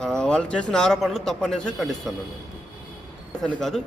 వాళ్ళు చేసిన ఆరోపణలు తప్పనేసి ఖండిస్తాను. అని కాదు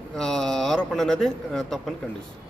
ఆరోపణ అనేది తప్పని ఖండిస్తాను.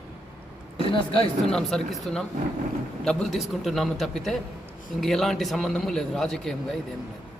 బిజినెస్గా ఇస్తున్నాం సరికిస్తున్నాం. డబ్బులు తీసుకుంటున్నాము తప్పితే ఇంక ఎలాంటి సంబంధము లేదు రాజకీయంగా ఇదేం లేదు.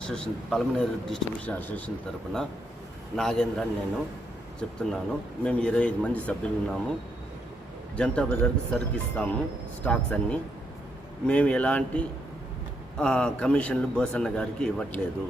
అసోసియేషన్ పలమనేరు డిస్ట్రిబ్యూషన్ అసోసియేషన్ తరపున నాగేంద్ర అని నేను చెప్తున్నాను. మేము ఇరవై ఐదు మంది సభ్యులు ఉన్నాము. జనతా బజార్కి సరుకు ఇస్తాము స్టాక్స్ అన్నీ. మేము ఎలాంటి కమిషన్లు బోసన్న గారికి ఇవ్వట్లేదు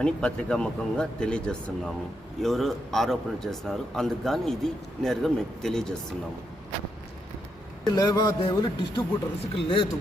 అని పత్రికాముఖంగా తెలియజేస్తున్నాము. ఎవరు ఆరోపణలు చేస్తున్నారు అందుకు కానీ ఇది నేరుగా మేము తెలియజేస్తున్నాము. లేవాదేవులు డిస్ట్రిబ్యూటర్స్కి లేదు.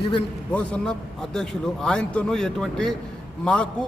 ఈవెన్ బోసన్న అధ్యక్షులు ఆయనతోనూ ఎటువంటి మాకు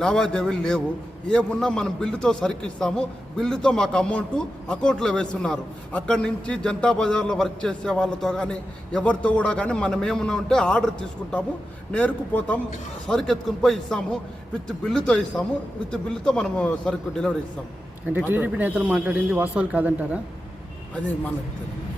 లావాదేవీలు లేవు. ఏమున్నా మనం బిల్లుతో సరికిస్తాము. బిల్లుతో మాకు అమౌంట్ అకౌంట్లో వేస్తున్నారు. అక్కడి నుంచి జనతా బజార్లో వర్క్ చేసే వాళ్ళతో కానీ ఎవరితో కూడా కానీ మనం ఏమన్నా ఉంటే ఆర్డర్ తీసుకుంటాము. నేరుకు పోతాం సరుకు ఎత్తుకుని పోయి ఇస్తాము. విత్ బిల్లుతో ఇస్తాము. విత్ బిల్లుతో మనము సరుకు డెలివరీ ఇస్తాము. అంటే టీడీపీ నేతలు మాట్లాడింది వాస్తవాలు కాదంటారా? అది మనకు తెలియదు.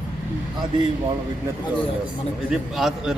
అది వాళ్ళ వదిలేస్తున్నాం. ఇది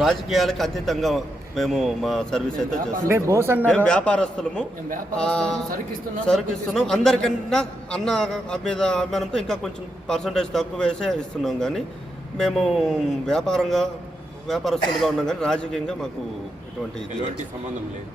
రాజకీయాలకు అతీతంగా మేము మా సర్వీస్ అయితే మేము వ్యాపారస్తులము. సరుకిస్తున్నాం, అందరికన్నా అన్న మీద అభిమానంతో ఇంకా కొంచెం పర్సంటేజ్ తక్కువ వేసే ఇస్తున్నాం కానీ మేము వ్యాపారంగా వ్యాపారస్తులుగా ఉన్నాం కానీ రాజకీయంగా మాకు ఎటువంటి సంబంధం లేదు.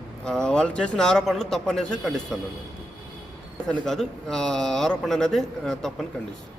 వాళ్ళు చేసిన ఆరోపణలు తప్పనేసి ఖండిస్తున్నాను. అని కాదు ఆ, ఆరోపణ అనేది తప్పని ఖండిస్తాను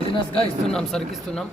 బిజినెస్గా ఇస్తున్నాం సరికిస్తున్నాం.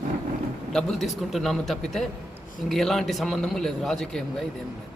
డబ్బులు తీసుకుంటున్నాము తప్పితే ఇంక ఎలాంటి సంబంధము లేదు. రాజకీయంగా ఇదేం లేదు.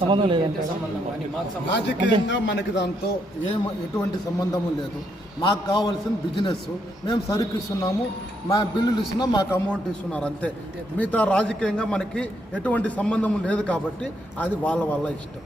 సంబంధం లేదంటే సంబంధం కానీ మాకు సంబంధం రాజకీయంగా మనకి దాంతో ఏం ఎటువంటి సంబంధము లేదు. మాకు కావాల్సిన బిజినెస్ మేము సరుకు ఇస్తున్నాము మా బిల్లులు ఇస్తున్నాం మాకు అమౌంట్ ఇస్తున్నారు అంతే. మిగతా రాజకీయంగా మనకి ఎటువంటి సంబంధం లేదు కాబట్టి అది వాళ్ళ వాళ్ళ ఇష్టం.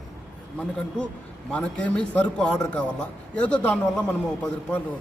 మనకంటూ మనకేమి సరుకు ఆర్డర్ కావాలా? ఏదో దానివల్ల మనము పది రూపాయలు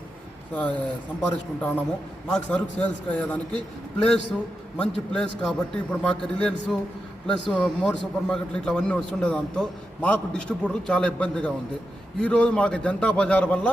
సంపాదించుకుంటా ఉన్నాము. మాకు సరుకు సేల్స్ అయ్యేదానికి ప్లేసు మంచి ప్లేస్ కాబట్టి ఇప్పుడు మాకు రిలయన్స్ ప్లస్ మోర్ సూపర్ మార్కెట్లు ఇట్లా అవన్నీ వస్తుండే దాంతో మాకు డిస్ట్రిబ్యూటర్ చాలా ఇబ్బందిగా ఉంది. ఈరోజు మాకు జనతా బజార్ వల్ల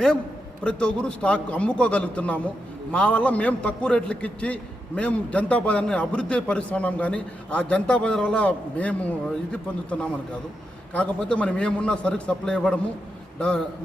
మేము ప్రతి ఒక్కరు స్టాక్ అమ్ముకోగలుగుతున్నాము. మా వల్ల మేము తక్కువ రేట్లకి ఇచ్చి మేము జనతా బజార్ని అభివృద్ధి పరుస్తున్నాం కానీ ఆ జనతా బజార్ వల్ల మేము ఇది పొందుతున్నామని కాదు. కాకపోతే మనం ఏమున్నా సరుకు సప్లై ఇవ్వడము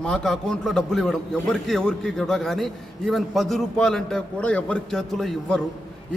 మాకు అకౌంట్లో డబ్బులు ఇవ్వడం. ఎవరికి ఎవరికి కూడా కానీ ఈవెన్ పది రూపాయలు అంటే కూడా ఎవరికి చేతిలో ఇవ్వరు.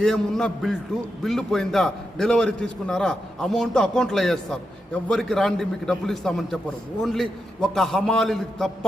ఏమున్నా బిల్టు బిల్లు పోయిందా డెలివరీ తీసుకున్నారా అమౌంట్ అకౌంట్లో వేస్తారు. ఎవ్వరికి రాండి మీకు డబ్బులు ఇస్తామని చెప్పరు. ఓన్లీ ఒక హమాలీలకు తప్ప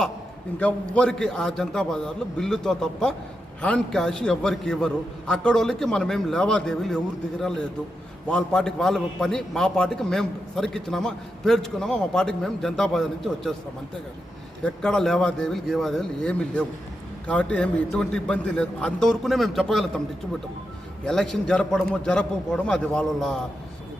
ఇంకెవ్వరికి ఆ జనతా బజార్లో బిల్లుతో తప్ప హ్యాండ్ క్యాష్ ఎవ్వరికి ఇవ్వరు. అక్కడ వాళ్ళకి మనమేం లావాదేవీలు ఎవరు దగ్గర లేదు. వాళ్ళ పాటికి వాళ్ళ పని మా పాటికి మేము సరికిచ్చినామా పేర్చుకున్నామా మా పాటికి మేము జనతా బజార్ నుంచి వచ్చేస్తాం అంతేగాని. ఎక్కడ లేవాదేవీలు గేవాదేవీలు ఏమీ లేవు. కాబట్టి ఏమి ఎటువంటి ఇబ్బంది లేదు. అంతవరకునే మేము చెప్పగలుగుతాం డిస్ట్రిబ్యూటర్. ఎలక్షన్ జరపడము జరపకపోవడము అది వాళ్ళ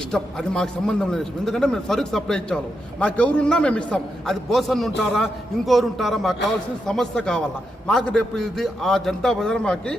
ఇష్టం. అది మాకు సంబంధం లేదు. విషయం. ఎందుకంటే మేము సరుకు సప్లై ఇచ్చాము మాకెవరున్నా మేము ఇస్తాం. అది బోసన్ ఉంటారా ఇంకోరు ఉంటారా మాకు కావాల్సిన సమస్య కావాలా. మాకు రేపు ఇది ఆ జనతా బజార్ మాకు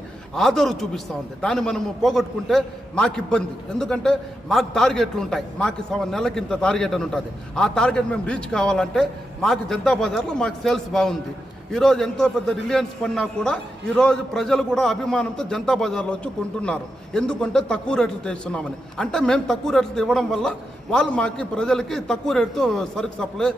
ఆదరు చూపిస్తూ ఉంది. దాన్ని మనము పోగొట్టుకుంటే మాకు ఇబ్బంది. ఎందుకంటే మాకు టార్గెట్లు ఉంటాయి. మాకు నెలకి ఇంత టార్గెట్ అని ఉంటుంది. ఆ టార్గెట్ మేము రీచ్ కావాలంటే మాకు జనతా బజార్లో మాకు సేల్స్ బాగుంది. ఈరోజు ఎంతో పెద్ద రిలయన్స్ పడినా కూడా ఈరోజు ప్రజలు కూడా అభిమానంతో జనతా బజార్లో వచ్చి కొంటున్నారు. ఎందుకంటే తక్కువ రేట్లు తెస్తున్నామని. అంటే మేము తక్కువ రేట్లు ఇవ్వడం వల్ల వాళ్ళు మాకి ప్రజలకి తక్కువ రేటుతో సరుకు సప్లై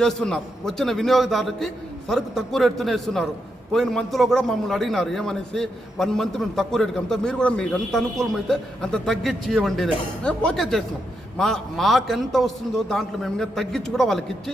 చేస్తున్నారు. వచ్చిన వినియోగదారులకి సరుకు తక్కువ రేటుతోనే ఇస్తున్నారు. పోయిన మంత్లో కూడా మమ్మల్ని అడిగినారు ఏమనేసి వన్ మంత్ మేము తక్కువ రేటుకి అమ్ముతాం మీరు కూడా మీరు ఎంత అనుకూలమైతే అంత తగ్గించి ఇవ్వండి మేము ఓకే చేసినాం. మా మాకెంత వస్తుందో దాంట్లో మేము ఇంకా తగ్గించి కూడా వాళ్ళకి ఇచ్చి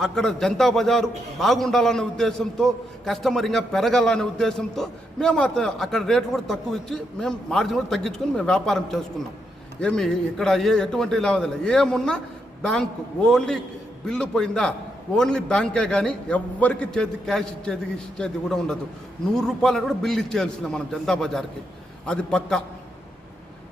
అక్కడ జనతా బజారు బాగుండాలనే ఉద్దేశంతో కస్టమర్ ఇంకా పెరగాలనే ఉద్దేశంతో మేము అత- అక్కడ రేట్లు కూడా తక్కువ ఇచ్చి మేము మార్జిన్ కూడా తగ్గించుకొని మేము వ్యాపారం చేసుకున్నాం. ఏమి ఇక్కడ ఏ ఎటువంటి లావాదేవీ ఏమున్నా బ్యాంకు ఓన్లీ బిల్లు పోయిందా? ఓన్లీ బ్యాంకే కానీ ఎవరికి చేతి క్యాష్ ఇచ్చేది ఇచ్చేది కూడా ఉండదు. నూరు రూపాయలు కూడా బిల్ ఇచ్చేయాల్సిందే మనం జనతా బజార్కి. అది పక్కా.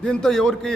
దీంతో ఎవరికి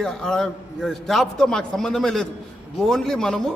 స్టాఫ్తో మాకు సంబంధమే లేదు. ఓన్లీ మనము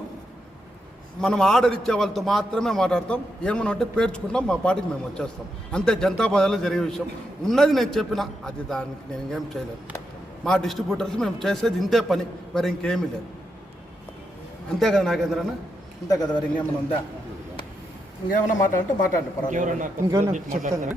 మనం ఆర్డర్ ఇచ్చే వాళ్ళతో మాత్రమే మాట్లాడతాం. ఏమన్నా అంటే పేర్చుకుంటాం మా పాటికి మేము వచ్చేస్తాం. అంతే జనతా బజార్లో జరిగే విషయం. ఉన్నది నేను చెప్పిన అది దానికి నేను ఇంకేం చేయలేదు మా డిస్ట్రిబ్యూటర్స్ మేము చేసేది ఇంతే పని మరి ఇంకేమీ లేదు. అంతే కదా నాగేంద్రన్న? అంతే కదా మరి? ఇంకేమైనా ఉందా? ఇంకేమైనా మాట్లాడంటే మాట్లాడండి పర్వాలేదు.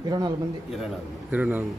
ఇరవై నాలుగు మంది. ఇరవై నాలుగు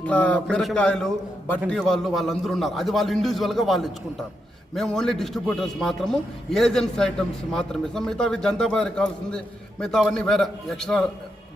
ఇట్లా మిరకాయలు బట్టి వాళ్ళు వాళ్ళందరూ ఉన్నారు. అది వాళ్ళు ఇండివిజువల్గా వాళ్ళు ఇచ్చుకుంటారు మేము ఓన్లీ డిస్ట్రిబ్యూటర్స్ మాత్రము ఏజెంట్స్ ఐటమ్స్ మాత్రమే. ఇస్తాం మిగతావి జనతా బజార్కి కావాల్సింది మిగతావన్నీ వేరే ఎక్స్ట్రా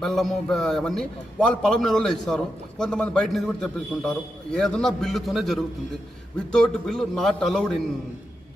బెల్లము అవన్నీ వాళ్ళు పొలం నెలలో ఇస్తారు కొంతమంది బయట నుంచి కూడా తెప్పించుకుంటారు. ఏదన్నా బిల్లుతోనే జరుగుతుంది. Without bill not allowed in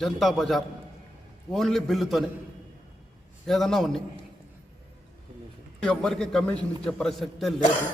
Janata Bazar. Only బిల్లుతోనే. ఏదన్నా ఉన్నాయి ఎవ్వరికి కమిషన్ ఇచ్చే ప్రసక్తే లేదు.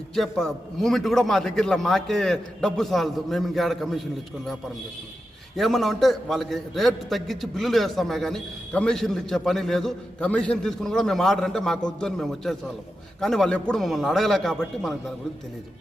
ఇచ్చే ప మూమెంట్ కూడా మా దగ్గర మాకే డబ్బు సాలదు. మేము ఇంకేడ కమిషన్లు ఇచ్చుకొని వ్యాపారం చేస్తున్నాం. ఏమన్నా అంటే వాళ్ళకి రేట్ తగ్గించి బిల్లులు వేస్తామే కానీ కమిషన్లు ఇచ్చే పని లేదు. కమిషన్ తీసుకుని కూడా మేము ఆర్డర్ అంటే మాకు వద్దు అని మేము వచ్చేసేవాళ్ళం. కానీ వాళ్ళు ఎప్పుడు మమ్మల్ని అడగలే కాబట్టి మనకు దాని గురించి తెలియదు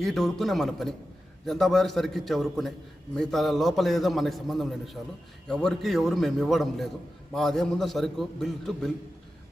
వీటి వరకునే మన పని. జనతా బజార్కి సరికిచ్చే ఉరుకునే మిగతా లోపల ఏదో మనకి సంబంధం లేని విషయాలు. ఎవరికి ఎవరు మేము ఇవ్వడం లేదు. మా అదేముందో సరుకు బిల్ టు బిల్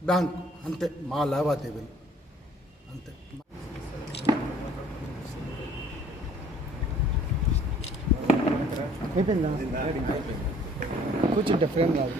బ్యాంక్. అంతే. మా లావాదేవీలు. అంతే. అయిపోయిందా? కూర్చుంటే ఫ్రేమ్ కాదు.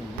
ఉంది